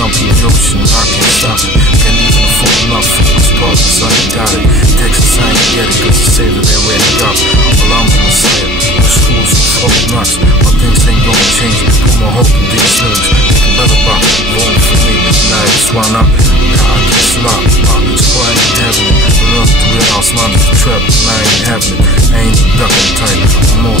dumping notions, I can't stop it. Can't even afford nothing. It's puzzles, I ain't got it. Texas, I ain't get it, cause you say that they're ready up. All I'm gonna say is, schools and fucking nuts. But things ain't gonna change. Put my hope in these lyrics. Think better about it. For me. Now it's one up, Nah, I can't slop. I'm just quiet and having it. Run up the real house, I'm just trapped, and I ain't having it. I ain't ducking tight. I'm all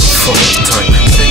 fucking tight.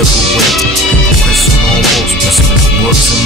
everywhere. Pressing on walls, pressing on books,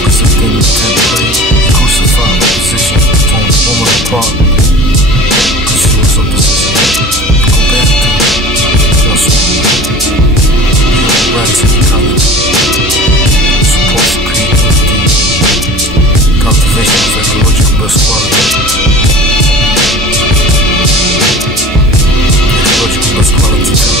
close.